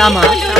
Summer